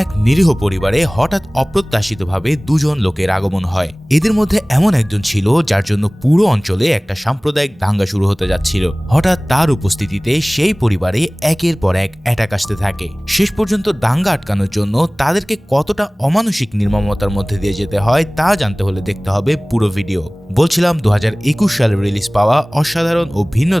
এক নিরীহ পরিবারে হঠাৎ অপ্রত্যাশিতভাবে দুজন লোকের আগমন হয়। এদের মধ্যে এমন একজন ছিল যার জন্য পুরো অঞ্চলে একটা সাম্প্রদায়িক দাঙ্গা শুরু হতে যাচ্ছিল। হঠাৎ তার উপস্থিতিতে সেই পরিবারে একের পর এক অ্যাটাক আসতে থাকে। শেষ পর্যন্ত দাঙ্গা আটকানোর জন্য তাদেরকে কতটা অমানসিক নির্মমতার মধ্যে দিয়ে যেতে হয় তা জানতে হলে দেখতে হবে পুরো ভিডিও। বলছিলাম দু হাজার একুশ সালে রিলিজ পাওয়া অসাধারণ ও ভিন্ন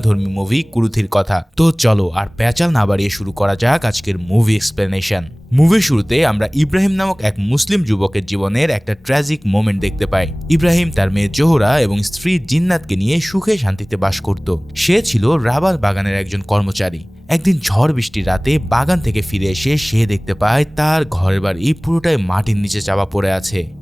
ধর্মী মুভি কুরুথির কথা। তো চলো আর প্যাচাল না বাড়িয়ে শুরু করা যাক আজকের মুভি এক্সপ্লেনেশন মুভির শুরুতে আমরা ইব্রাহিম নামক এক মুসলিম যুবকের জীবনের একটা ট্র্যাজিক মোমেন্ট দেখতে পাই। ইব্রাহিম তার মেয়ে জোহরা এবং স্ত্রী জিন্নাতকে নিয়ে সুখে শান্তিতে বাস করত। সে ছিল রাবার বাগানের একজন কর্মচারী। একদিন ঝড় বৃষ্টির রাতে বাগান থেকে ফিরে এসে সে দেখতে পায় তার ঘরের বাড়ি পুরোটাই মাটির নিচে চাপা পড়ে আছে।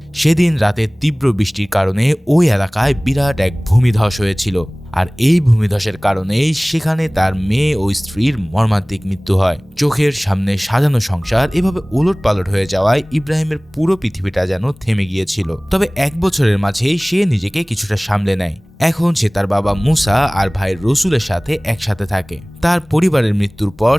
সেদিন রাতে তীব্র বৃষ্টির কারণে ওই এলাকায় বিরাট এক ভূমিধস হয়েছিল। আর এই ভূমিধসের কারণেই সেখানে তার মেয়ে ও স্ত্রীর মর্মান্তিক মৃত্যু হয়। চোখের সামনে সাজানো সংসার এভাবে ওলট পালট হয়ে যাওয়ায় ইব্রাহিমের পুরো পৃথিবীটা যেন থেমে গিয়েছিল। তবে এক বছরের মাঝেই সে নিজেকে কিছুটা সামলে নেয়। এখন সে তার বাবা মুসা আর ভাই রসুলের সাথে একসাথে থাকে। তার পরিবারের মৃত্যুর পর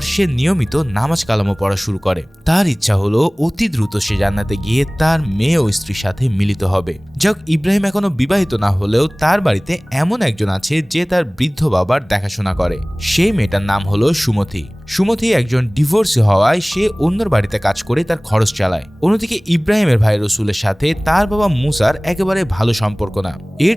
সে নিয়মিত নামাজ কালামও পড়া শুরু করে। তার ইচ্ছা হলো অতি দ্রুত সে জান্নাতে গিয়ে তার মেয়ে ও স্ত্রীর সাথে মিলিত হবে। যাক, ইব্রাহিম এখনও বিবাহিত না হলেও তার বাড়িতে এমন একজন আছে যে তার বৃদ্ধ বাবার দেখাশোনা করে। সেই মেয়েটার নাম হলো সুমতি। সুমতি একজন ডিভোর্সি হওয়ায় সে অন্যর বাড়িতে কাজ করে তার খরচ চালায়। অন্যদিকে ইব্রাহিমের ভাই রসুলের সাথে তার বাবা মুসার একেবারে ভালো সম্পর্ক না। এর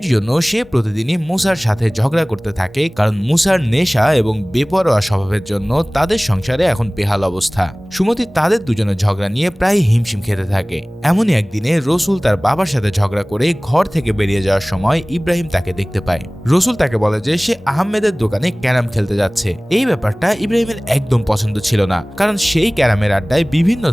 জন্য সে প্রতিদিনই মুসার সাথে ঝগড়া করতে থাকে, কারণ মুসার নেশা এবং বেপরোয়া স্বভাবের জন্য তাদের সংসারে এখন বেহাল অবস্থা। সুমতি তাদের দুজনের ঝগড়া নিয়ে প্রায় হিমশিম খেতে থাকে। এমনই একদিনে রসুল তার বাবার সাথে ঝগড়া করে ঘর থেকে বেরিয়ে যাওয়ার সময় ইব্রাহিম তাকে দেখতে পায়। রসুল তাকে বলে যে সে আহমেদের দোকানে ক্যারাম খেলতে যাচ্ছে। এই ব্যাপারটা ইব্রাহিমের একদম পছন্দ ছিল না, কারণ সেই ক্যারামের আড্ডায় বিভিন্ন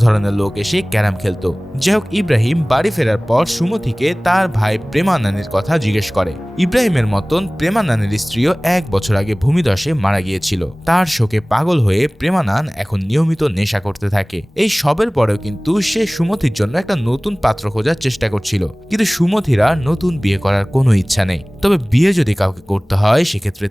ধরনের লোক এসে ক্যারাম খেলতো। যাই হোক, ইব্রাহিম বাড়ি ফেরার পর সুমতিকে তার ভাই প্রেমানানির কথা জিজ্ঞেস করে। ইব্রাহিমের মতন প্রেমানানের স্ত্রীও এক বছর আগে ভূমিদশে মারা গিয়েছিল। তার শোকে পাগল হয়ে প্রেমানান এখন নিয়মিত নেশা করতে থাকে। এই সবের পরেও কিন্তু সে সুমতির জন্য একটা নতুন পাত্র খোঁজার চেষ্টা করছিল। কিন্তু সুমতিরা নতুন বিয়ে করার কোনো ইচ্ছা নেই। তবে বিয়ে যদি কাউকে করতে হয়, সেক্ষেত্রে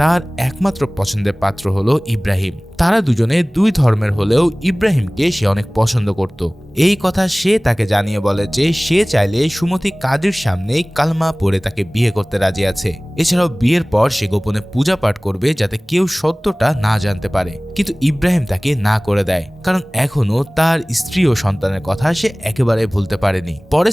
তার একমাত্র পছন্দের পাত্র হলো ইব্রাহিম। তারা দুজনে দুই ধর্মের হলেও ইব্রাহিমকে সে অনেক পছন্দ করত। এই কথা সে তাকে জানিয়ে বলে যে, সে চাইলে সুমতি কাদির সামনেই কালমা পড়ে তাকে বিয়ে করতে রাজি আছে। এছাড়াও বিয়ের পর সে গোপনে পূজা পাঠ করবে যাতে কেউ সত্যটা না জানতে পারে। কিন্তু ইব্রাহিম তাকে না করে দেয়, কারণ এখনও তার স্ত্রী ও সন্তানের কথা সে একেবারে ভুলতে পারেনি। পরের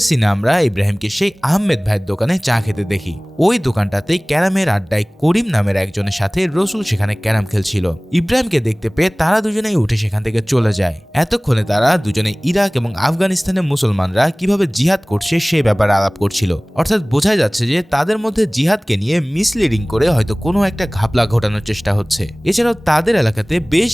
সিনে আমরা ইব্রাহিমকে সেই আহমেদ ভাইয়ের দোকানে চা খেতে দেখি। ওই দোকানটাতে ক্যারামের আড্ডায় করিম নামের একজনের সাথে রসুল সেখানে ক্যারাম খেলছিল। ইব্রাহিমকে দেখতে পেয়ে তারা দুজনেই উঠে সেখান থেকে চলে যায়। এতক্ষণে তারা দুজনে ইরাক এবং আফগানিস্তানের মুসলমানরা কীভাবে জিহাদ করছে সে ব্যাপারে আলাপ করছিল। অর্থাৎ বোঝাই যাচ্ছে যে তাদের মধ্যে জিহাদকে নিয়ে মিসলিডিং করে হয়তো কোনো একটা ঘাপলা ঘটানোর চেষ্টা হচ্ছে। এছাড়াও তাদের এলাকাতে বেশ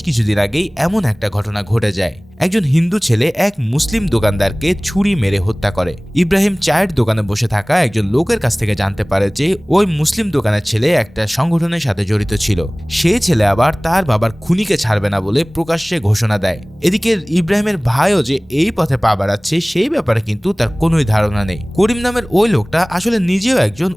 কিছুদিন আগেই এমন একটা ঘটনা ঘটে যায়। একজন হিন্দু ছেলে এক মুসলিম দোকানদারকে ছুরি মেরে হত্যা করে। ইব্রাহিম চায়ের দোকানে বসে থাকা একজন লোকের কাছ থেকে জানতে পারে যে, ওই মুসলিম দোকানের ছেলে একটা সংগঠনের সাথে জড়িত ছিল। সেই ছেলে আবার তার বাবার খুনিকে ছাড়বে না বলে প্রকাশ্যে ঘোষণা দেয়। এদিকে ইব্রাহিমের ভাইও যে এই পথে পা বাড়াচ্ছে, সেই ব্যাপারে কিন্তু তার কোনোই ধারণা নেই। করিম নামের ওই লোকটা আসলে নিজেও একজন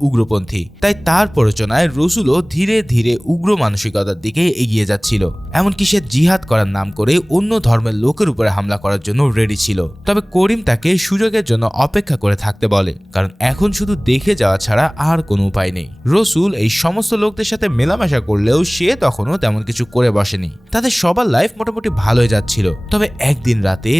উগ্রপন্থী। তাই তার প্ররোচনায় রসুলও ধীরে ধীরে উগ্র মানসিকতার দিকে এগিয়ে যাচ্ছিল। এমনকি সে জিহাদ করার নাম করে অন্য ধর্মের লোকের উপরে হামলা করার জন্য রেডি ছিল। তবে করিম তাকে সুযোগের জন্য অপেক্ষা করে থাকতে বলে, কারণ এখন শুধু দেখে যাওয়া ছাড়া আর কোনো উপায় নেই। রসুল এই সমস্ত লোকদের সাথে মেলামেশা করলেও সে তখনও তেমন কিছু করে বসেনি। তাদের সবার লাইফ মোটামুটি ভালোই যাচ্ছিল। তবে একদিন রাতে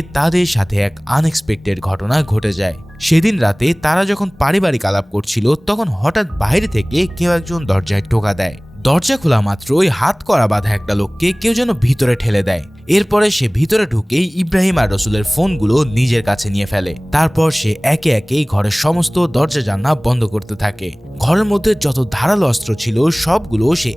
তাদের সাথে এক আনএক্সপেক্টেড ঘটনা ঘটে যায়। সেদিন রাতে তারা যখন পারিবারিক আলাপ করছিল, তখন হঠাৎ বাইরে থেকে কেউ একজন দরজায় টোকা দেয়। দরজা খোলা মাত্রই হাত করা বাঁধা একটা লোককে কেউ যেন ভিতরে ঠেলে দেয়। এরপরে সে ভিতরে ঢুকেই ইব্রাহিম আর রসুলের ফোনগুলো নিজের কাছে নিয়ে ফেলে। তারপর সে একে একে ঘরের সমস্ত দরজা জানলা বন্ধ করতে থাকে। ঘরের মধ্যে যত ধারালো অস্ত্র ছিল, সবগুলো সে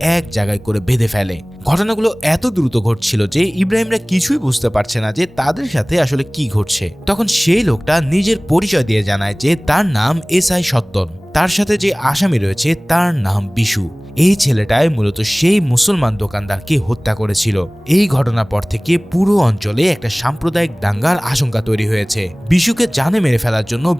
এক জায়গায় করে বেঁধে ফেলে। ঘটনাগুলো এত দ্রুত ঘটছিল যে ইব্রাহিমরা কিছুই বুঝতে পারছে না যে তাদের সাথে আসলে কি ঘটছে। তখন সেই লোকটা নিজের পরিচয় দিয়ে জানায় যে তার নাম এস আই সত্তন। তার সাথে যে আসামি রয়েছে, তার নাম বিশু। এই ছেলেটাই মূলত সেই মুসলমান দোকানদারকে হত্যা করেছিল। এই ঘটনার পর থেকে পুরো অঞ্চলে একটা সাম্প্রদায়িক দাঙ্গার আশঙ্কা তৈরি হয়েছে। বিশুকে জানে মেরে ফেলার জন্য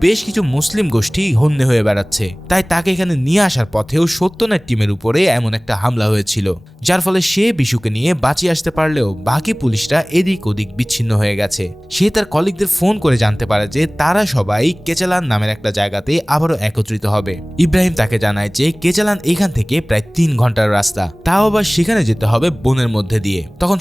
বেশ কিছু মুসলিম গোষ্ঠী হন্যে হয়ে বেড়াচ্ছে। তাই তাকে এখানে নিয়ে আসার পথেও সত্যনের টিমের উপরে এমন একটা হামলা হয়েছিল। যার ফলে সে বিশুকে নিয়ে বাঁচিয়ে আসতে পারলেও বাকি পুলিশরা এদিক ওদিক বিচ্ছিন্ন হয়ে গেছে। সে তার কলিগদের ফোন করে জানতে পারে যে তারা সবাই কেচালান নামের একটা জায়গাতে আবারও একত্রিত হবে। ইব্রাহিম তাকে জানায় যে কেচালান এখান থেকে প্রায় তিন ঘণ্টার রাস্তা। তাও আবার সেখানে যেতে হবে বনের মধ্যে দিয়ে। তখন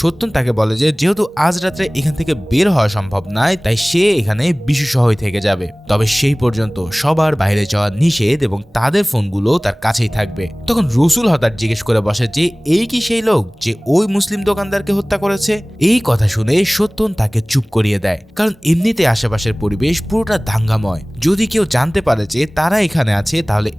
সত্যন তাকে বলে যে যেহেতু আজ রাত্রে এখান থেকে বের হওয়া সম্ভব নয়, তাই সে এখানে বিশু সহই থেকে যাবে। তবে সেই পর্যন্ত সবার বাইরে যাওয়া নিষেধ এবং তাদের ফোনগুলো তার কাছেই থাকবে। তখন রসুল হঠাৎ জিজ্ঞেস করে বসে যে এই কি সেই লোক যে ওই মুসলিম দোকানদারকে হত্যা করেছে? এই কথা শুনে সত্যন তাকে চুপ করিয়ে দেয়। কারণ এমনিতে আশেপাশের পরিবেশ পুরোটা দাঙ্গাময়। যদি কেউ জানতে পারে যে তারা এখানে আছে, তাহলে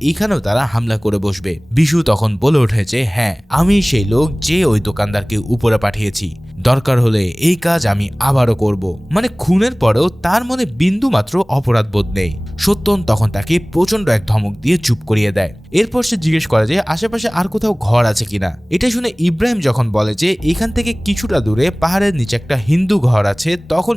এখানেও তারা হামলা করে বসবে। বিশু তখন বলে উঠেছে হ্যাঁ আমি সেই লোক যে ওই দোকানদারকে উপরে পাঠিয়েছি। দরকার হলে এই কাজ আমি আবারও করব। মানে খুনের পরেও তার মনে বিন্দু মাত্র অপরাধ বোধ নেই। সত্যন তখন তাকে প্রচণ্ড এক ধমক দিয়ে চুপ করিয়ে দেয়। এরপর সে জিজ্ঞেস করে যে, আশেপাশে আর কোথাও ঘর আছে কিনা? এটা শুনে ইব্রাহিম যখন বলে যে, এখান থেকে কিছুটা দূরে পাহাড়ের নিচে একটা হিন্দু ঘর আছে, তখন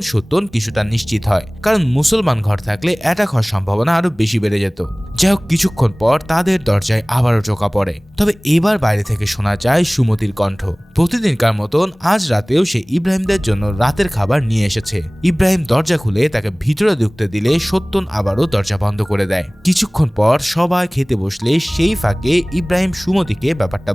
সত্যন কিছুটা নিশ্চিত হয়। কারণ মুসলমান ঘর থাকলে অ্যাটাক হওয়ার সম্ভাবনা আরও বেশি বেড়ে যেত। যাই হোক, কিছুক্ষণ পর তাদের দরজায় আবারও চোকা পড়ে। তবে এবার বাইরে থেকে শোনা যায় সুমতির কণ্ঠ। প্রতিদিনকার মতন আজ রাতেও সে ইব্রাহিমদের জন্য রাতের খাবার নিয়ে এসেছে। ইব্রাহিম দরজা খুলে তাকে ভিতরে ঢুকতে দিলে সত্যন আবারও দরজা বন্ধ করে দেয়। কিছুক্ষণ পর সবাই খেতে বসলে সেই ফাঁকে ইব্রাহিম সুমতিকে ব্যাপারটা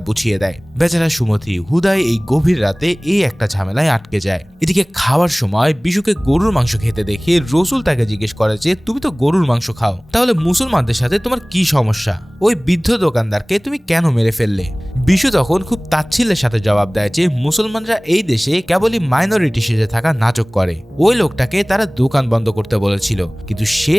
বুঝিয়ে দেয়। বেচারা সুমতি হুদায় এই গভীর রাতে এই একটা ঝামেলায় আটকে যায়। এদিকে খাওয়ার সময় বিশুকে গরুর মাংস খেতে দেখে রসুল তাকে জিজ্ঞেস করে যে, তুমি তো গরুর মাংস খাও, তাহলে মুসলমানদের সাথে তোমার কি সমস্যা? ওই বৃদ্ধ দোকানদারকে তুমি কেন মেরে ফেললে? বিশু তখন খুব তাচ্ছিল্যের সাথে জবাব দেয় যে, মুসলমানরা এই দেশে কেবলই মাইনরিটি সেজে থাকা নাটক করে। ওই লোকটাকে তারা দোকান বন্ধ করতে বলেছিল, কিন্তু সে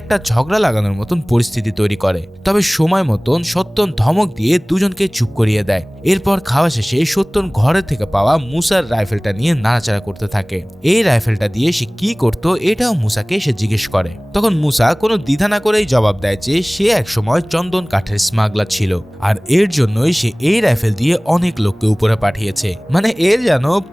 একটা ঝগড়া লাগানোর মতন পরিস্থিতি তৈরি করে। তবে সময় মতন সত্যন ধমক দিয়ে দুজনকে চুপ করিয়ে দেয়। এরপর খাওয়া শেষে সত্যন ঘরের থেকে পাওয়া মুসার রাইফেলটা নিয়ে নাড়াচাড়া করতে থাকে। এই রাইফেলটা দিয়ে সে কি করত এটাও মুসাকে সে জিজ্ঞেস করে। তখন মুসা কোনো দ্বিধা না করেই জবাব দেয় যে সে একসময় চন্দন কাঠের স্মাগলার ছিল, আর এর জন্যই সে এই রাইফেল দিয়ে অনেক লোককে উপরে পাঠিয়েছে। মানে এর যেন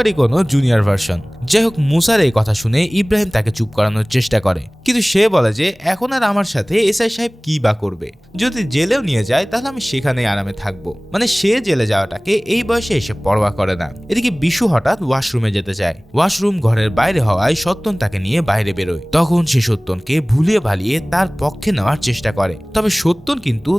পুষ্পারই কোনো জুনিয়র ভার্সন যাই হোক মুসার এই কথা শুনে ইব্রাহিম তাকে চুপ করানোর চেষ্টা করে। কিন্তু সে বলে যে, এখন আর আমার সাথে এসআই সাহেব কি বা করবে? যদি জেলেও নিয়ে যায়, তাহলে আমি সেখানেই আরামে থাকব। মানে সে জেলে যাওয়াটাকে এই বয়সে এসে পরোয়া করে না। এদিকে বিশু হঠাৎ ওয়াশরুমে যেতে চায়। ওয়াশরুম ঘরের বাইরে হওয়ায় সত্যন তাকে নিয়ে বাইরে বেরোয়। তখন সে সত্যনকে ভুলিয়ে ভালিয়ে তার পক্ষে নেওয়ার চেষ্টা করে। তবে সত্যন কিন্তু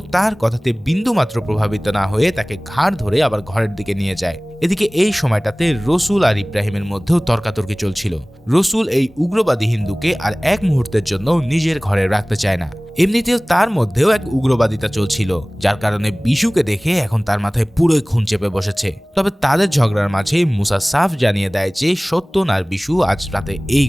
তার কথাতে বিন্দু মাত্র প্রভাবিত না হয়ে তাকে ঘাড় ধরে আবার ঘরের দিকে নিয়ে যায়। এদিকে এই সময়টাতে রসুল আর ইব্রাহিমের মধ্যেও তর্কাতর্কি চলছিল। রসুল এই উগ্রবাদী হিন্দুকে আর এক মুহূর্তের জন্য নিজের ঘরে রাখতে চায় না। এমনিতেও তার মধ্যেও এক উগ্রবাদিতা চলছিল, যার কারণে বিশুকে দেখে এখন তার মাথায় পুরোই খুন চেপে বসেছে। তবে তাদের ঝগড়ার মাঝে মুসা সাফ জানিয়ে দেয় যে সত্যন আর বিশু আজ রাতে এই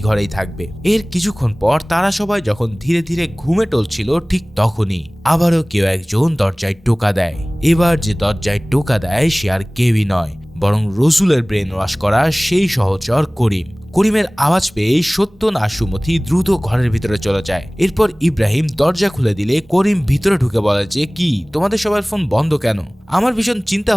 ঘরেই থাকবে। এর কিছুক্ষণ পর তারা সবাই যখন ধীরে ধীরে ঘুমে টলছিল, ঠিক তখনই আবারও কেউ একজন দরজায় টোকা দেয়। এবার যে দরজায় টোকা দেয়, সে আর কেউই নয়। বরং রসুলের ব্রেন ওয়াশ করা সেই সহচর করিম। করিমের আওয়াজ পেয়ে সত্যন আর দ্রুত ঘরের ভিতরে চলে যায়। এরপর ইব্রাহিম দরজা খুলে দিলে করিম ভিতরে ঢুকে বলে যে, কি, তোমাদের সবার ফোন বন্ধ কেন? আমার ভীষণ চিন্তা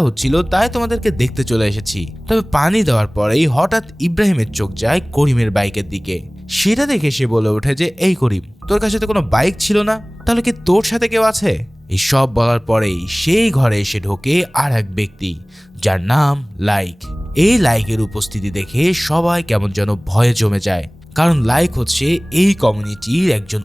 হচ্ছিল, তাই তোমাদেরকে দেখতে চলে এসেছি। তবে পানি দেওয়ার পরেই হঠাৎ ইব্রাহিমের চোখ যায় করিমের বাইকের দিকে। সেটা দেখে সে বলে ওঠে যে, এই করিম, তোর কাছে তো কোনো বাইক ছিল না, তাহলে কি তোর সাথে কেউ আছে? এই সব বলার পরেই সেই ঘরে এসে ঢোকে আর এক ব্যক্তি। যার নাম লাইক। এই লাইকের উপস্থিতি দেখে সবাই কেমন যেন ভয়ে জমে যায়। কারণ লাইক হচ্ছে এই কমিউনিটির একজন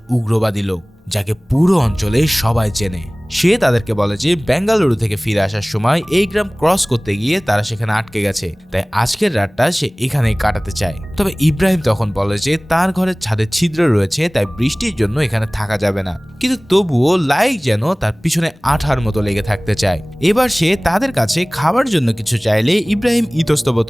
উগ্রবাদী লোক, যাকে পুরো অঞ্চলে সবাই চেনে। সে তাদেরকে বলে যে, বেঙ্গালুরু থেকে ফিরে আসার সময় এই গ্রাম ক্রস করতে গিয়ে তারা সেখানে আটকে গেছে, তাই আজকের রাতটা সে এখানেই কাটাতে চায়। তবে ইব্রাহিম তখন বলে যে, তার ঘরের ছাদের ছিদ্র রয়েছে, তাই বৃষ্টির জন্য এখানে থাকা যাবে না। কিন্তু তবুও লাইক যেন তার পিছনে আঠার মতো লেগে থাকতে চায়। এবার সে তাদের কাছে খাবার জন্য কিছু চাইলে ইব্রাহিম ইতস্তবোধ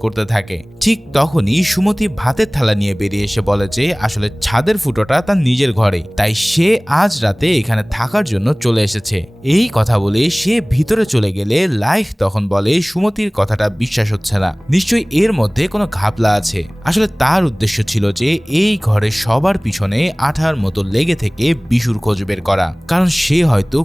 করতে থাকে। ঠিক তখনই সুমতি ভাতের থালা নিয়ে বেরিয়ে এসে বলে যে, আসলে ছাদের ফুটোটা তার নিজের ঘরে, তাই সে আজ রাতে এখানে থাকার জন্য চলে এসেছে। এই কথা বলে সে ভিতরে চলে গেলে লাইফ তখন বলে সুমতির কথাটা বিশ্বাস হচ্ছে না। নিশ্চয়ই এর মধ্যে কোনো ঘাপলা আছে। আসলে তার উদ্দেশ্য ছিল যে এই ঘরে সবার পিছনে আঠার মতো লেগে থেকে বিশুর খোঁজ বের করা। কারণ সে হয়তো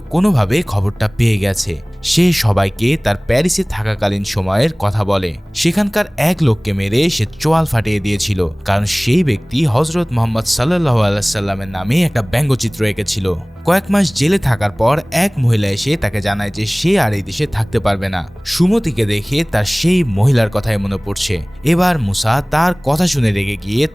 কোনোভাবে খবরটা পেয়ে গেছে। সে সবাইকে তার প্যারিসে থাকাকালীন সময়ের কথা বলে। সেখানকার এক লোককে মেরে সে চোয়াল ফাটিয়ে দিয়েছিল, কারণ সেই ব্যক্তি হজরত মোহাম্মদ সাল্লাহ আলাইসাল্লামের নামে একটা ব্যঙ্গচিত্র এঁকেছিল। কয়েক মাস জেলে থাকার পর এক মহিলা এসে তাকে জানায় যে সে আর এই দেশে থাকতে পারবে না। সুমতিকে দেখে তার সেই মহিলার কথাই মনে পড়ছে। এবার মুসা তার কথা শুনে রেগে গিয়ে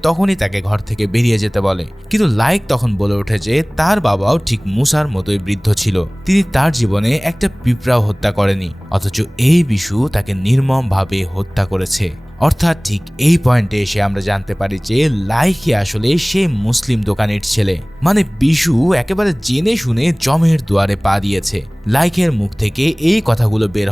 তখনই তাকে ঘর থেকে বেরিয়ে যেতে বলে। কিন্তু লাইক তখন বলে ওঠে যে তার বাবাও ঠিক মুসার মতোই বৃদ্ধ ছিল। তিনি তার জীবনে একটা পিঁপড়াও হত্যা করেনি, অথচ এই বিশু তাকে নির্মমভাবে হত্যা করেছে। অর্থাৎ ঠিক এই পয়েন্টে এসে আমরা জানতে পারি যে লাইকি আসলে সে মুসলিম দোকানের ছেলে। মানে বিশু একেবারে জেনে শুনে জমের দুয়ারে পা দিয়েছে। লাইকের মুখ থেকে এই কথাগুলো বের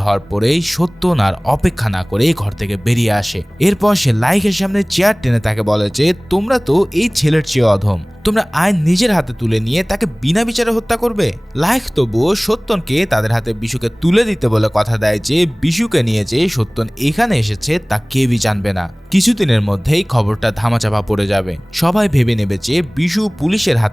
হওয়ার পরেই সত্যন আর অপেক্ষা না করে ঘর থেকে বেরিয়ে আসে। এরপর সে লাইকের সামনে চেয়ার টেনে তাকে বলে যে, তোমরা তো এই ছেলের চেয়ে অধম। তোমরা আইন নিজের হাতে তুলে নিয়ে তাকে বিনা বিচারে হত্যা করবে। লাইক তবুও সত্যনকে তাদের হাতে বিশুকে তুলে দিতে বলে কথা দেয় যে, বিশুকে নিয়ে যে সত্যন এখানে এসেছে তা কেউই জানবে না। কিছুদিনের মধ্যেই খবরটা ধামাচাপা পড়ে যাবে। সবাই ভেবে নেবে যে বিশু পুলিশের হাত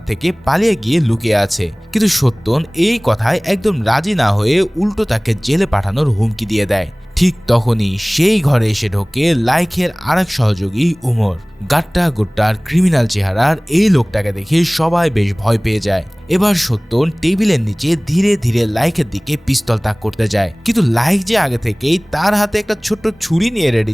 থেকে পালিয়ে গিয়ে লুকিয়ে আছে। কিন্তু সত্যন এই কথায় একদম রাজি না হয়ে উল্টো তাকে জেলে পাঠানোর হুমকি দিয়ে দেয়। ঠিক তখনই সেই ঘরে এসে ঢোকে লাইখের আরেক সহযোগী উমর। গাট্টা গুট্টার ক্রিমিনাল চেহারার এই লোকটাকে দেখে সবাই বেশ ভয় পেয়ে যায়। এবার সত্যন টেবিলের নিচে ধীরে ধীরে লাইকের দিকে পিস্তল তাক করতে যায়। কিন্তু লাইক যে আগে থেকেই তার হাতে একটা ছোট্ট ছুরি নিয়ে রেডি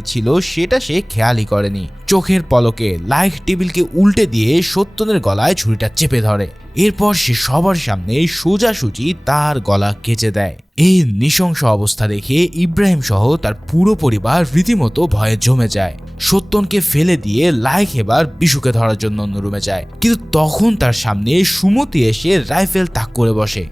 ছিল, সেটা সে খেয়ালই করেনি। চোখের পলকে লাইক টেবিলকে উল্টে দিয়ে সত্যনের গলায় ছুরিটা চেপে ধরে। এরপর সে সবার সামনে সোজাসুজি তার গলা কেচে দেয়। এই নৃশংস অবস্থা দেখে ইব্রাহিম সহ তার পুরো পরিবার রীতিমতো ভয়ে জমে যায়। সত্যনকে ফেলে দিয়ে লাইক এবার বিশুকে ধরার জন্য অন্য রুমে যায়। কিন্তু তখন তার সামনে সুমতি এসে রাইফেল তাক করে বসে।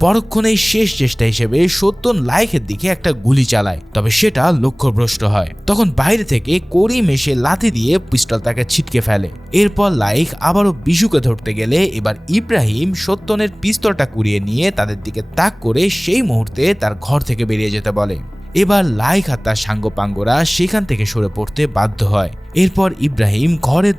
পরক্ষণেই শেষ চেষ্টা হিসেবে সত্যন লাইকের দিকে একটা গুলি চালায়, তবে সেটা লক্ষ্যভ্রষ্ট হয়। তখন বাইরে থেকে করিম এসে লাথি দিয়ে পিস্তল তাকে ছিটকে ফেলে। এরপর লাইক আবারও বিশুকে ধরতে গেলে এবার ইব্রাহিম সত্যনের পিস্তলটা কুড়িয়ে নিয়ে তাদের দিকে তাক করে সেই মুহূর্তে তার ঘর থেকে বেরিয়ে যেতে বলে। এবার লাইক আর তার সাঙ্গপাঙ্গরা সেখান থেকে সরে পড়তে বাধ্য হয়। এরপর ইব্রাহিম ঘরের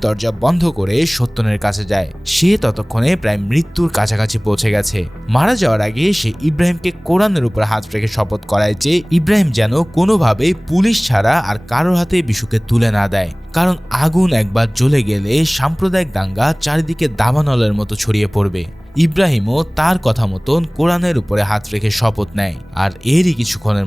দরজা বন্ধ করে সত্যনের কাছে যায়। সে ততক্ষণে প্রায় মৃত্যুর কাছাকাছি পৌঁছে গেছে। মারা যাওয়ার আগে সে ইব্রাহিমকে কোরআনের উপর হাত রেখে শপথ করায় যে ইব্রাহিম যেন কোনোভাবে পুলিশ ছাড়া আর কারোর হাতে বিশুকে তুলে না দেয়। কারণ আগুন একবার জ্বলে গেলে সাম্প্রদায়িক দাঙ্গা চারিদিকে দাবানলের মতো ছড়িয়ে পড়বে। ইব্রাহিমও তার কথা মতন কোরআনের উপরে হাত রেখে শপথ নেয়। আর এরই কিছুক্ষণের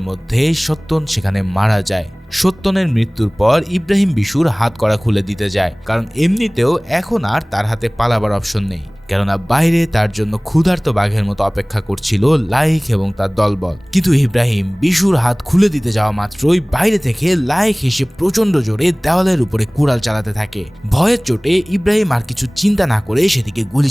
মধ্যে সত্যন সেখানে মারা যায়। সত্যনের মৃত্যুর পর ইব্রাহিম বিশুর হাত করা খুলে দিতে যায়। কারণ এমনিতেও এখন আর তার হাতে পালাবার অপশন নেই। কেননা বাইরে তার জন্য ক্ষুধার্ত বাঘের মতো অপেক্ষা করছিল লাইক এবং তার দলবল। কিন্তু ইব্রাহিম বিশুর হাত খুলে দিতে যাওয়া মাত্রই বাইরে থেকে লাইক হেসে প্রচণ্ড জোরে দেওয়ালের উপরে কুড়াল চালাতে থাকে। ভয়ের চোটে ইব্রাহিম আর কিছু চিন্তা না করে সেদিকে গুলি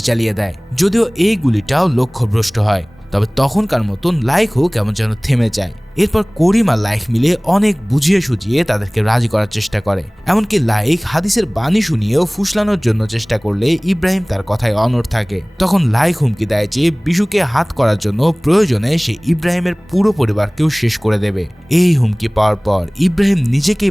চালিয়ে দেয়। যদিও এই গুলিটাও লক্ষ্যভ্রষ্ট হয়। তবে তখনকার মতন লাইকও কেমন যেন থেমে যায়। এরপর করিম আর লাইক মিলে অনেক বুঝিয়ে সুঝিয়ে তাদেরকে রাজি করার চেষ্টা করে। এমনকি লাইক হাদিসের বাণী শুনিয়েও ফুসলানোর জন্য চেষ্টা করলে ইব্রাহিম তার কথায় অনড় থাকে। তখন লাইক হুমকি দেয় যে বিশুকে হাত করার জন্য প্রয়োজনে সে ইব্রাহিমের পুরো পরিবারকেও শেষ করে দেবে। এই হুমকি পাওয়ার পর ইব্রাহিম নিজেকেই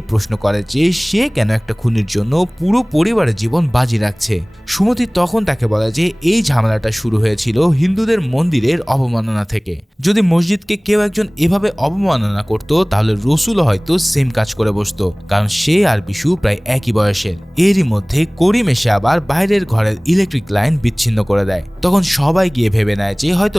প্রশ্ন করে যে সে কেন একটা খুনির জন্য পুরো পরিবারের জীবন বাজি রাখছে। সুমতি তখন তাকে বলে যে, এই ঝামেলাটা শুরু হয়েছিল হিন্দুদের মন্দিরের অবমাননা থেকে। যদি মসজিদকে কেউ একজন এভাবে অবমাননা করত, তাহলে রসুল হয়তো সেম কাজ করে বসত, কারণ সে আর বিশু প্রায় একই বয়সের। এরই মধ্যে করিম এসে আবার বাইরের ঘরের ইলেকট্রিক লাইন বিচ্ছিন্ন করে দেয়। তখন সবাই গিয়ে ভেবে নেয় যে হয়তো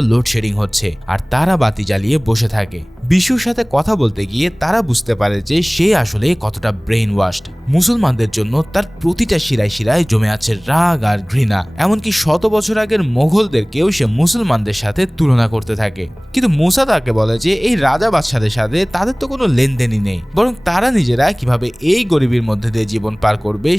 লোডশেডিং হচ্ছে, আর তারা বাতি জ্বালিয়ে বসে থাকে। বিশুর সাথে কথা বলতে গিয়ে তারা বুঝতে পারে যে সে আসলে কতটা ব্রেইন ওয়াশড মুসলমানদের জন্য তার প্রতিটা শিরায় শিরায় জমে আছে রাগ আর ঘৃণা। এমনকি শত বছর আগের মোঘলদেরকেও সে মুসলমানদের সাথে তুলনা করতে থাকে। কিন্তু মুসা তাকে বলে যে এই রাজা বাদশাদের সাথে তাদের তো কোনো লেনদেনই নেই। বরং তারা নিজেরা কীভাবে এই গরিবের মধ্যে দিয়ে জীবন পার করবে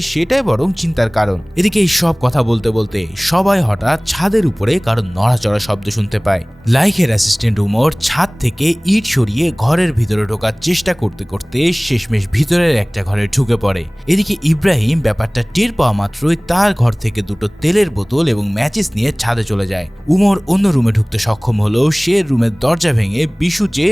সেটাই বরং চিন্তার কারণ। এদিকে এই সব কথা বলতে বলতে সবাই হঠাৎ ছাদের উপরে কারও নড়াচড়া শব্দ শুনতে পায়। লাইকের অ্যাসিস্ট্যান্ট উমর ছাদ থেকে ইট সরিয়ে ঘরের ভিতরে ঢোকার চেষ্টা করতে করতে শেষমেশ ভিতরের একটা ঘরে ঢুকে পড়ে। এদিকে ইব্রাহিম ব্যাপারটা টের পাওয়া মাত্রই তার ঘর থেকে দুটো তেলের বোতল এবং ম্যাচেস নিয়ে ছাদে চলে যায়। উমর অন্য রুমে ঢুকতে সক্ষম হলেও সে রুমের দরজা ভেঙে বিশু যে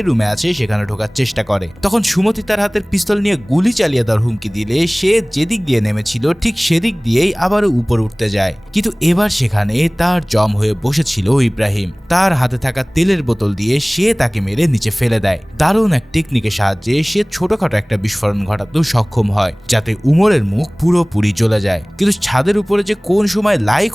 রুমে আছে সেখানে ঢোকার চেষ্টা করে। তখন সুমতি তার হাতের পিস্তল নিয়ে গুলি চালিয়ে দেওয়ার হুমকি দিলে সে যেদিক দিয়ে নেমেছিল ঠিক সেদিক দিয়েই আবারও উপর উঠতে যায়। কিন্তু এবার সেখানে তার জম হয়ে বসেছিল ইব্রাহিম। তার হাতে থাকা তেলের বোতল দিয়ে সে তাকে মেরে নিচে ফেলে ফেলে দেয়। দারুণ এক টেকনিকের সাহায্যে সে ছোটখাটো একটা বিস্ফোরণ ঘটাতেও সক্ষম হয়, যাতে উমরের মুখ পুরোপুরি জ্বলে যায়। কিন্তু ছাদের উপরে যে কোন সময় লাইক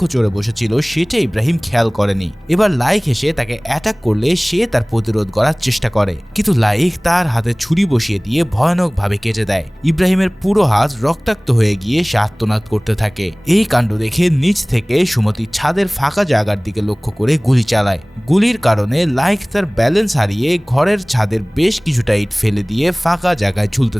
চড়ে বসেছিল, সেটা ইব্রাহিম খেয়াল করেনি। এবার লাইক এসে তাকে অ্যাটাক করলে সে তার প্রতিরোধ করার চেষ্টা করে। কিন্তু লাইক তার হাতে ছুরি বসিয়ে দিয়ে ভয়ানকভাবে কেটে দেয়। ইব্রাহিমের পুরো হাত রক্তাক্ত হয়ে গিয়ে সে আত্মনাদ করতে থাকে। এই কাণ্ড দেখে নিচ থেকে সুমতি ছাদের ফাঁকা জায়গার দিকে লক্ষ্য করে গুলি চালায়। গুলির কারণে লাইক তার ব্যালেন্স হারিয়ে ঘরের ছাদের বেশ কিছুটা ইট ফেলে দিয়ে ফাঁকা জায়গায় ঝুলতে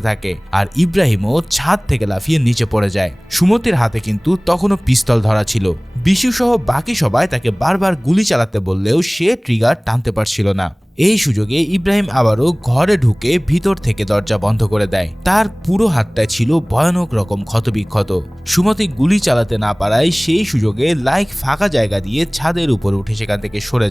থাকে। আর ইব্রাহিমও ছাদ থেকে লাফিয়ে নিচে পড়ে যায়। সুমতির হাতে কিন্তু তখনও পিস্তল ধরা ছিল। বিশু সহ বাকি সবাই তাকে বারবার গুলি চালাতে বললেও সে ট্রিগার টানতে পারছিল না। এই সুযোগে ইব্রাহিম আবারও ঘরে ঢুকে ভিতর থেকে দরজা বন্ধ করে দেয়। তার পুরো হাতটা ছিল ভয়ানক রকম ক্ষতবিক্ষত। সুমতি গুলি চালাতে না পারায় সেই সুযোগে লাইক ফাঁকা জায়গা দিয়ে ছাদের উপরে উঠে সেখান থেকে সরে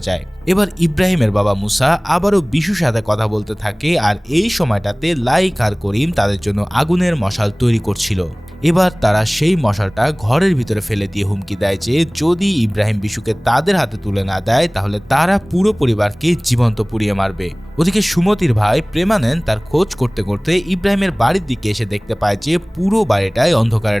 যায়। এবার ইব্রাহিমের বাবা মুসা আবারও বিশুর সাথে কথা বলতে থাকে আর এই সময়টাতে লাইক আর করিম তাদের জন্য আগুনের মশাল তৈরি করছিল। এবার তারা সেই মশালটা ঘরের ভিতরে ফেলে দিয়ে হুমকি দেয় যে, যদি ইব্রাহিম বিশুকে তাদের হাতে তুলে না দেয়, তাহলে তারা পুরো পরিবারকে জীবন্ত পুড়িয়ে মারবে। ওদিকে সুমতির ভাই প্রেমানেন তার খোঁজ করতে করতে ইব্রাহিমের বাড়ির দিকে এসে দেখতে পায় যে পুরো বাড়িটাই অন্ধকারে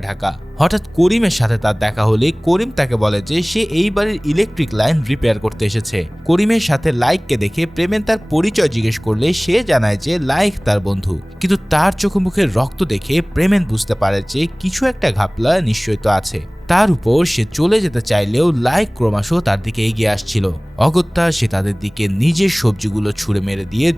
ঢাকা। হঠাৎ করিমের সাথে তার দেখা হলে করিম তাকে বলে যে সে এই বাড়ির ইলেকট্রিক লাইন রিপেয়ার করতে এসেছে। করিমের সাথে লাইককে দেখে প্রেমেন তার পরিচয় জিজ্ঞেস করলে সে জানায় যে লাইক তার বন্ধু। কিন্তু তার চোখে মুখে রক্ত দেখে প্রেমেন বুঝতে পারে যে কিছু একটা ঘাপলা নিশ্চয় তো আছে। তার উপর সে চলে যেতে চাইলেও লাইক ক্রমাশ তার দিকে এগিয়ে আসছিল। অগত্যা সে তাদের দিকে নিজের সবজিগুলো ছুঁড়ে মেরে দিয়ে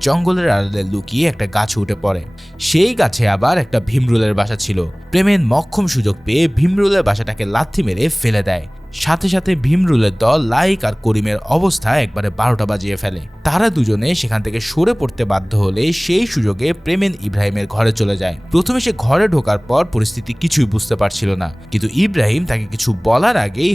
জঙ্গলের আড়ালে লুকিয়ে একটা গাছ উঠে পড়ে। সেই গাছে আবার একটা ভীমরুলের বাসা ছিল। প্রেমের মক্ষম সুযোগ পেয়ে ভীমরুলের বাসাটাকে লাথি মেরে ফেলে দেয়। সাথে সাথে ভীমরুলের দল লাইক আর করিমের অবস্থা একবারে বারোটা বাজিয়ে ফেলে। তারা দুজনে সেখান থেকে সরে পড়তে বাধ্য হলে সেই সুযোগে প্রেমেন ইব্রাহিমের ঘরে চলে যায়। প্রথমে সে ঘরে ঢোকার পর পরিস্থিতি কিছুই বুঝতে পারছিল না। কিন্তু ইব্রাহিম তাকে কিছু বলার আগেই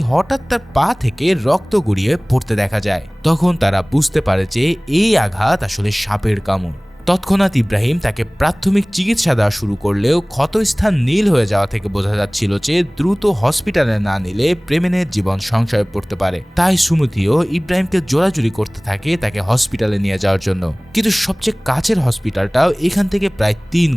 হঠাৎ তার পা থেকে রক্ত গড়িয়ে পড়তে দেখা যায়। তখন তারা বুঝতে পারে যে এই আঘাত আসলে সাপের কামড়। তৎক্ষণাৎ ইব্রাহিম তাকে প্রাথমিক চিকিৎসা দেওয়া শুরু করলেও ক্ষতস্থান নীল হয়ে যাওয়া থেকে বোঝা যাচ্ছিল যে দ্রুত হসপিটালে না নিলে প্রেমেনের জীবন সংশয়ে পড়তে পারে। তাই সুমতিও ইব্রাহিমকে জোরাজুরি করতে থাকে তাকে হসপিটালে নিয়ে যাওয়ার জন্য। কিন্তু সবচেয়ে কাছের হসপিটালটাও এখান থেকে প্রায় তিন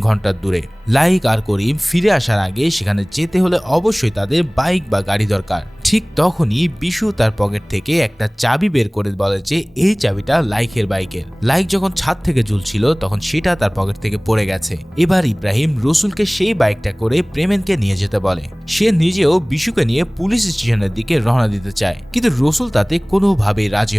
ঘণ্টার দূরে। লাইক আর করিম ফিরে আসার আগে সেখানে যেতে হলে অবশ্যই তাদের বাইক বা গাড়ি দরকার। ঠিক তখনই বিশু তার পকেট থেকে একটা চাবি বের করে বলে যে, এই চাবিটা লাইকের বাইকের। লাইক যখন ছাদ থেকে ঝুলছিল, তখন সেটা তার পকেট থেকে পড়ে গেছে। এবার ইব্রাহিম রসুলকে সেই বাইকটা করে প্রেমেনকে নিয়ে যেতে বলে। সে নিজেও বিশুকে নিয়ে পুলিশ স্টেশনের দিকে রওনা দিতে চায়। কিন্তু রসুল তাতে কোনোভাবেই রাজি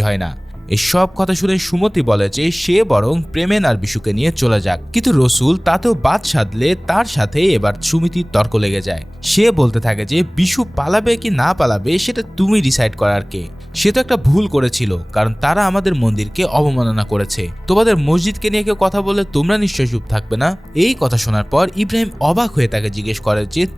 হয় না। এই সব কথা শুনে সুমতি বলে যে সে বরং প্রেমেন আর বিশুকে নিয়ে চলে যাক। কিন্তু রসুল তাতেও বাদ সাধলে তার সাথে এবার সুমিতির তর্ক লেগে যায়। সে বলতে থাকে যে, বিশু পালাবে কি না পালাবে সেটা তুমি ডিসাইড করার কে। সে তো একটা ভুল করেছিল, কারণ তারা আমাদের মন্দিরকে অবমাননা করেছে। তোমাদের মসজিদকে নিয়ে কেউ কথা বলে তোমরা নিশ্চয় চুপ থাকবে না? এই কথা শোনার পর ইব্রাহিম অবাক হয়ে তাকে জিজ্ঞেস করে যে,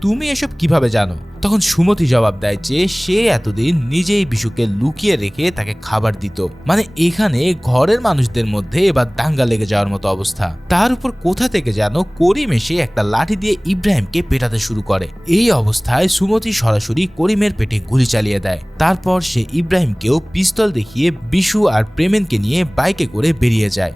তুমি এসব কীভাবে জানো? তখন সুমতি জবাব দেয় যে সে এতদিন নিজেই বিশুকে লুকিয়ে রেখে তাকে খাবার দিত। মানে এখানে ঘরের মানুষদের মধ্যে এবার দাঙ্গা লেগে যাওয়ার মতো অবস্থা। তার উপর কোথা থেকে যেন করিম এসে একটা লাঠি দিয়ে ইব্রাহিমকে পেটাতে শুরু করে। এই অবস্থায় সুমতি সরাসরি করিমের পেটে গুলি চালিয়ে দেয়। তারপর সে ইব্রাহিমকেও পিস্তল দেখিয়ে বিশু আর প্রেমেনকে নিয়ে বাইকে করে বেরিয়ে যায়।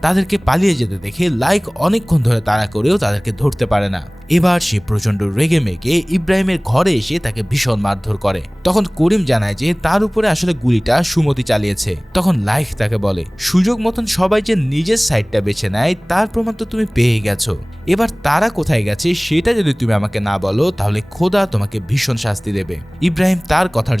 তাদেরকে পালিয়ে যেতে দেখে লাইক অনেকক্ষণ ধরে তাড়া করেও তাদেরকে ধরতে পারে না। এবার সে প্রচণ্ড রেগে মেগে ইব্রাহিমের ঘরে এসে তাকে ভীষণ মারধর করে। তখন করিম জানায় যে তার উপরে আসলে গুলিটা সুমতি চালিয়েছে। তখন লাইক তাকে বলে, সুযোগ মতন সবাই যে নিজের সাইডটা বেছে নেয়, তার প্রমাণ তো তুমি পেয়ে গেছো। এবার তারা কোথায় গেছে সেটা যদি তুমি আমাকে না বলো, তাহলে খোদা তোমাকে ভীষণ শাস্তি দেবে। ইব্রাহিম তার কথার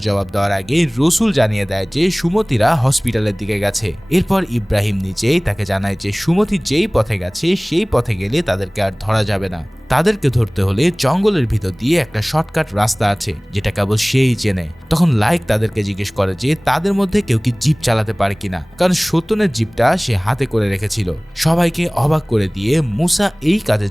জবাব দেওয়ার আগে রসুল জানিয়ে দেয় যে সুমতিরা হসপিটালের দিকে গেছে। এরপর ইব্রাহিম নিজেই তাকে জানায় যে সুমতি যেই পথে গেছে, সেই পথে গেলে তাদেরকে আর ধরা যাবে না। তাদেরকে ধরতে হলে জঙ্গলের ভিতর দিয়ে একটা শর্টকাট রাস্তা আছে, যেটা কেবল সেই চেনে। তখন লাইক তাদেরকে জিজ্ঞেস করে যে, তাদের মধ্যে কেউ কি জিপ চালাতে পারে কিনা? কারণ সত্যনের জিপটা সে হাতে করে রেখেছিল। সবাইকে অবাক করে দিয়ে মুসা এই কাজের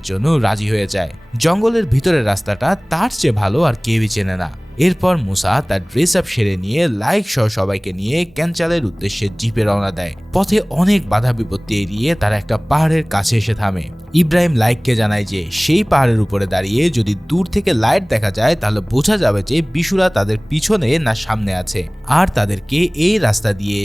জন্য রাজি হয়ে যায়। জঙ্গলের ভিতরের রাস্তাটা তার চেয়ে ভালো আর কেউই চেনে না। এরপর মুসা তার ড্রেস আপ সেরে নিয়ে লাইক সহ সবাইকে নিয়ে ক্যাঞ্চালের উদ্দেশ্যে জিপে রওনা দেয়। পথে অনেক বাধা বিপত্তি এড়িয়ে তারা একটা পাহাড়ের কাছে এসে থামে। ইব্রাহিম লাইককে জানায় যে, সেই পাহাড়ের উপরে দাঁড়িয়ে যদি দূর থেকে লাইট দেখা যায়, তাহলে বোঝা যাবে যে বিশুরা তাদের পিছনে না সামনে আছে। আর তাদেরকে এই রাস্তা দিয়ে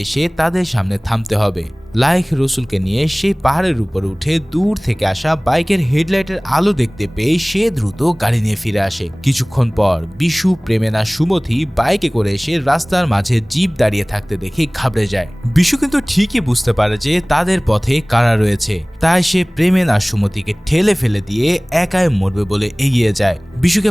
এসে তাদের সামনে থামতে হবে। লাইক রসুলকে নিয়ে সেই পাহাড়ের উপরে উঠে দূর থেকে আসা বাইকের হেডলাইটের আলো দেখতে পেয়ে সে দ্রুত গাড়ি নিয়ে ফিরে আসে। কিছুক্ষণ পর বিশু, প্রেমেনা সুমথি বাইকে করে এসে রাস্তার মাঝে জিপ দাঁড়িয়ে থাকতে দেখে ঘাবড়ে যায়। বিশু কিন্তু ঠিকই বুঝতে পারে যে তাদের পথে কারা রয়েছে। তাই সে প্রেমেন, সুমতিকে ঠেলে ফেলে দিয়ে একাই মরবে বলে এগিয়ে যায়। বিশুকে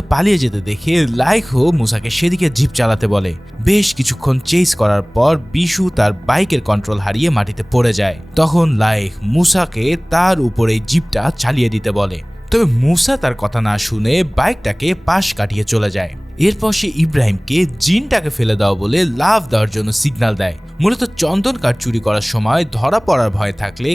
পালিয়ে যেতে দেখে লাইকও মুসাকে সেদিকে জিপ চালাতে বলে। বেশ কিছুক্ষণ চেস করার পর বিশু তার বাইকের কন্ট্রোল হারিয়ে মাটিতে পড়ে যায়। তখন লাইফ মুসাকে তার উপরে জিপটা চালিয়ে দিতে বলে। তবে মুসা তার কথা না শুনে বাইকটাকে পাশ কাটিয়ে চলে যায়। এরপর সে ইব্রাহিমকে জিনটাকে ফেলে দাও বলে লাভ দেওয়ার জন্য সিগনাল দেয়। মূলত চন্দন কাঠ চুরি করার সময় ধরা পড়ার ভয় থাকলে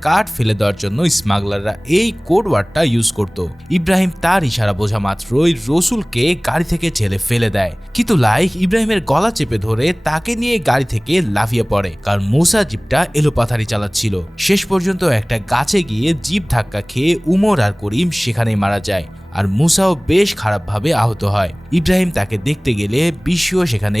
কাঠ ফেলে দেওয়ার জন্য স্মাগলাররা এই কোড ওয়ার্ডটা ইউজ করত। ইব্রাহিম তার ইশারা বোঝা মাত্রই রসুলকে গাড়ি থেকে ছেলে ফেলে দেয়। কিন্তু লাইক ইব্রাহিমের গলা চেপে ধরে তাকে নিয়ে গাড়ি থেকে লাফিয়ে পড়ে, কারণ মুসা জিপটা এলোপাথারি চালাচ্ছিল। শেষ পর্যন্ত একটা গাছে গিয়ে জিপ ধাক্কা খেয়ে উমর আর করিম সেখানেই মারা যায়। আর মুসাও বেশ খারাপভাবে আহত হয়। ইব্রাহিম তাকে দেখতে গেলে বিশুও সেখানে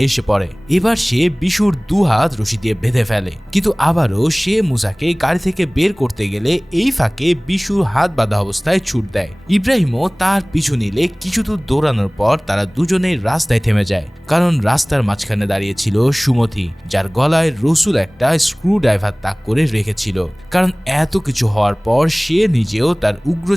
এসে পড়ে। এবার সে বিশুর দু হাত রশি দিয়ে বেঁধে ফেলে। কিন্তু আবারও সে মুসাকে গাড়ি থেকে বের করতে গেলে এই ফাঁকে বিশুর হাত বাঁধা অবস্থায় ছুট দেয়। ইব্রাহিমও তার পিছু নিলে কিছু দূর দৌড়ানোর পর তারা দুজনেই রাস্তায় থেমে যায়। কারণ রাস্তার মাঝখানে দাঁড়িয়েছিল সুমতি, যার গলায় রসুল একটা স্ক্রু ড্রাইভার তাক করে রেখেছিল। কারণ এত কিছু হওয়ার পর সে নিজেও তার উগ্র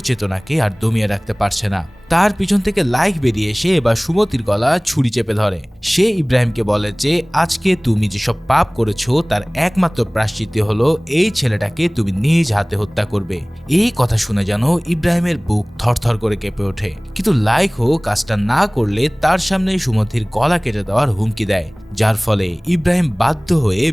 চেতনাকে আর দমিয়ে রাখতে পারছে না। তার পিছন থেকে লাইক বেরিয়ে এসে এবার সুমতির গলা ছুরি চেপে ধরে। সে ইব্রাহিমকে বলে যে, আজকে তুমি যেসব পাপ করেছ, তার একমাত্র প্রাশ্চিত্য হলো এই ছেলেটাকে তুমি নিজ হাতে হত্যা করবে। এই কথা শুনে যেন ইব্রাহিমের বুক থরথর করে কেঁপে ওঠে। কিন্তু লাইক লাইকও কাজটা না করলে তার সামনে সুমতির গলা কেটে দেওয়ার হুমকি দেয়। যার ফলে ইব্রাহিম বাধ্য হয়ে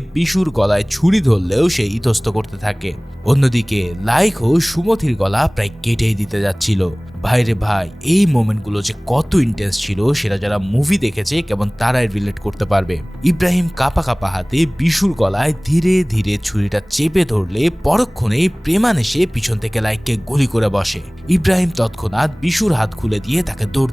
বিশুর গলায় ছুরি ধরলেও সে ইতস্ত করতে থাকে। অন্যদিকে লাইক লাইকও সুমতির গলা প্রায় কেটেই দিতে যাচ্ছিল। ভাইরে ভাই, এই মোমেন্টগুলো যে কত ইন্টেন্স ছিল, সেটা যারা মুভি দেখেছে কেমন তারাই রিলেট করতে পারবে। ইব্রাহিম কাপা কাপা হাতে বিশুর গলায় ধীরে ধীরে ছুরিটা চেপে ধরলে পরক্ষণে প্রেমান এসে পিছন থেকে লাইককে গুলি করে বসে। ইব্রাহিম তৎক্ষণাৎ বিশুর হাত খুলে দিয়ে তাকে দৌড়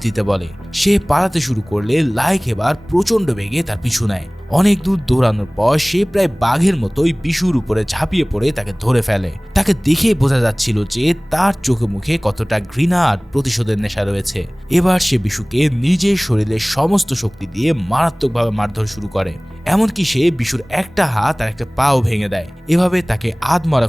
দিতে বলে। সে পালাতে শুরু করলে লাইক এবার প্রচণ্ড বেগে তার পিছু নেয়। অনেক দূর দৌড়ানোর পর সে প্রায় বাঘের মতোই বিশুর উপরে ঝাঁপিয়ে পড়ে তাকে ধরে ফেলে। তাকে দেখে বোঝা যাচ্ছিল যে তার চোখে মুখে কতটা ঘৃণা আর প্রতিশোধের নেশা রয়েছে। এবার সে বিশুকে নিজের শরীরের সমস্ত শক্তি দিয়ে মারাত্মকভাবে মারধর শুরু করে। এমনকি সে বিশুর একটা হাত আর একটা পাও ভেঙে দেয়। এভাবে তাকে আধমরা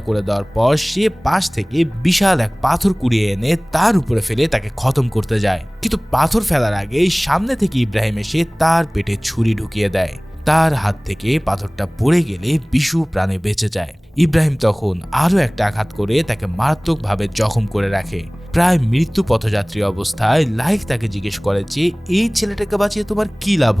করে দেওয়ার পর সে পাশ থেকে বিশাল এক পাথর কুড়িয়ে এনে তার উপরে ফেলে তাকে খতম করতে যায়। কিন্তু পাথর ফেলার আগে সামনে থেকে ইব্রাহিম এসে তার পেটে ছুরি ঢুকিয়ে দেয়। তার হাত থেকে পাথরটা পড়ে গেলে বিশু প্রাণে বেঁচে যায়। ইব্রাহিম তখন আরও একটা আঘাত করে তাকে মারাত্মকভাবে জখম করে রাখে। প্রায় মৃত্যু পথযাত্রী অবস্থায় লাইক তাকে জিজ্ঞেস করে যে, এই ছেলেটাকে বাঁচিয়ে তোমার কি লাভ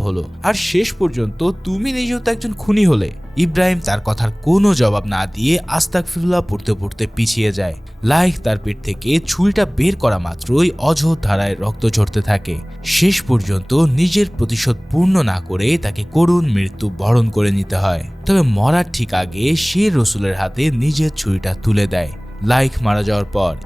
হলো? আর শেষ পর্যন্ত, তুমি নিজেও তো একজন খুনি হলে। ইব্রাহিম তার কথার কোনো জবাব না দিয়ে আস্তাক পড়তে পড়তে পিছিয়ে যায়। লাইক তার পেট থেকে ছুরিটা বের করা মাত্রই অঝোর ধারায় রক্ত ঝরতে থাকে। শেষ পর্যন্ত নিজের প্রতিশোধ পূর্ণ না করে তাকে করুণ মৃত্যু বরণ করে নিতে হয়। তবে মরার ঠিক আগে সে রসুলের হাতে নিজের ছুরিটা তুলে দেয়। লাইক মারা যাওয়ার পর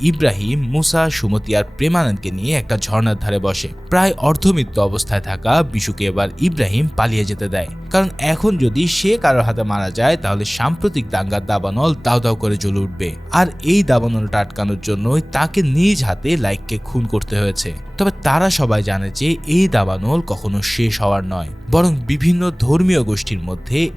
ইব্রাহিম মুসা, সুমতি আর প্রেমানন্দকে নিয়ে একটা ঝর্ণার ধারে বসে। প্রায় অর্ধমৃত্যু অবস্থায় থাকা বিশুকে এবার ইব্রাহিম পালিয়ে যেতে দেয়। কারণ এখন যদি সে কারোর হাতে মারা যায়, তাহলে সাম্প্রতিক দাঙ্গার দাবানল দাও দাও করে জ্বলে উঠবে। আর এই দাবানলটা আটকানোর জন্যই তাকে নিজ হাতে লাইককে খুন করতে হয়েছে। তবে তারা সবাই জানে যে এই দাবানল কখনো শেষ হওয়ার নয়। বরং বিভিন্ন ধর্মীয় গোষ্ঠীর মধ্যে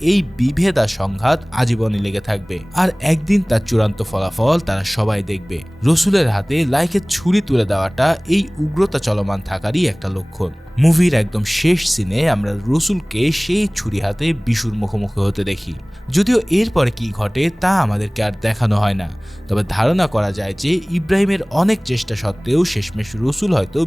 এই বিভেদ আর সংঘাত আজীবনই লেগে থাকবে। আর একদিন তার চূড়ান্ত ফলাফল তারা সবাই দেখবে। রসুলের হাতে লাইকের ছুরি তুলে দেওয়াটা এই উগ্রতা চলমান থাকারই একটা লক্ষণ। মুভির একদম শেষ সিনে আমরা রসুলকে সেই ছুরি হাতে বিশুর মুখোমুখি হতে দেখি। যদিও এরপরে কি ঘটে তা আমাদেরকে আর দেখানো হয় না। তবে ধারণা করা যায় যে ইব্রাহিমের অনেক চেষ্টা সত্ত্বেও শেষমেশ রসুল হয়তো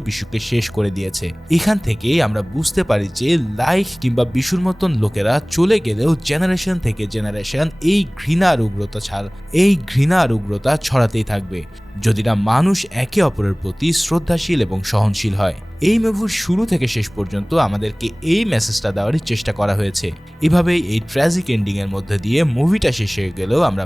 বিশুকে শেষ করে দিয়েছে। এখান থেকে আমরা বুঝতে পারি যে লাইফ কিংবা বিশুর মতন লোকেরা চলে গেলেও জেনারেশন থেকে জেনারেশন এই ঘৃণা আর উগ্রতা ছাড়, এই ঘৃণা আর উগ্রতা ছড়াতেই থাকবে। যদি না মানুষ একে অপরের প্রতি শ্রদ্ধাশীল এবং সহনশীল হয়। এই মুভির শুরু থেকে শেষ পর্যন্ত আমাদেরকে এই মেসেজটা দেওয়ারই চেষ্টা করা হয়েছে। এভাবেই এই ট্র্যাজিক এন্ডিং এর মধ্যে দিয়ে মুভিটা শেষ হয়ে গেলেও আমরা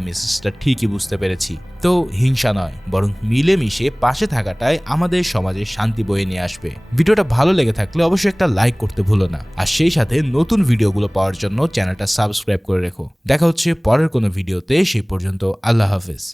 মেসেজটা ঠিকই বুঝতে পেরেছি। তো হিংসা নয়, বরং মিলেমিশে পাশে থাকাটাই আমাদের সমাজে শান্তি বয়ে নিয়ে আসবে। ভিডিওটা ভালো লেগে থাকলে অবশ্যই একটা লাইক করতে ভুলো না। আর সেই সাথে নতুন ভিডিওগুলো পাওয়ার জন্য চ্যানেলটা সাবস্ক্রাইব করে রেখো। দেখা হচ্ছে পরের কোনো ভিডিওতে, সেই পর্যন্ত আল্লাহ হাফেজ।